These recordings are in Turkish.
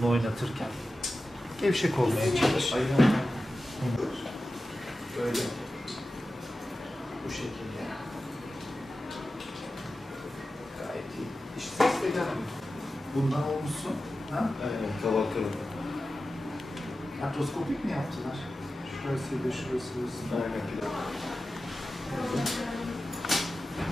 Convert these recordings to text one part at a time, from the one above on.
topunu oynatırken. Gevşek olmaya çalış. Böyle. Bu şekilde. Gayet iyi. İşte ses de gelmiyor. Bundan olmuşsun. Ha? Aynen, kavalkırım. Artroskopik mi yaptılar? Şurasıydı, şurası, şurası. Aynen.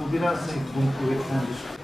Bu biraz zayıf, bunu kuvvetlendir.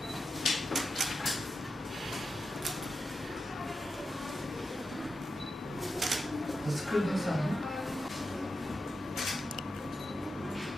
Nasıl kırdın sen bunu?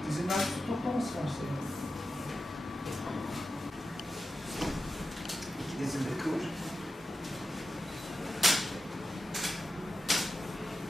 Dizinden su toplaması var senin. İki dizini de kıvır.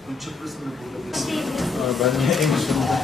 Bunun çaprazını da burada bir... Ben niye en sonunda?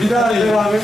Bir daha edelim abi.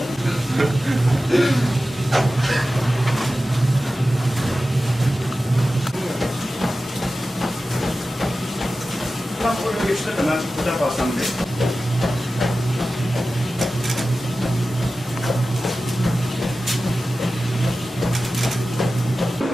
ま、これが吉高な小高さんです。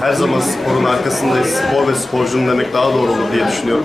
Her zaman sporun arkasındayız. Spor ve sporcunun demek daha doğru olur diye düşünüyorum.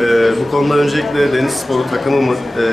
Ee, bu konuda öncelikle deniz sporu takımımı e,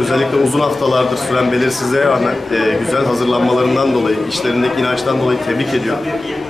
özellikle uzun haftalardır süren belirsizliğe rağmen e, güzel hazırlanmalarından dolayı, işlerindeki inançtan dolayı tebrik ediyorum.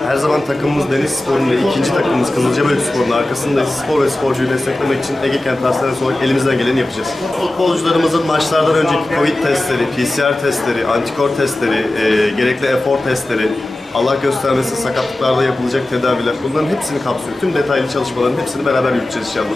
Her zaman takımımız deniz sporunun ve ikinci takımımız Kızılcabölük sporunun arkasındayız. Spor ve sporcuyu desteklemek için Ege Kent Hastanesi olarak elimizden geleni yapacağız. Futbolcularımızın maçlardan önceki Covid testleri, PCR testleri, antikor testleri, e, gerekli efor testleri, Allah göstermesin sakatlıklarda yapılacak tedaviler bunların hepsini kapsıyor. Tüm detaylı çalışmaların hepsini beraber yürüteceğiz inşallah.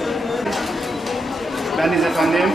Bendeyiz efendim.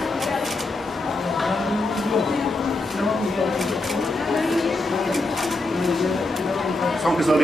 Son kız alıyor.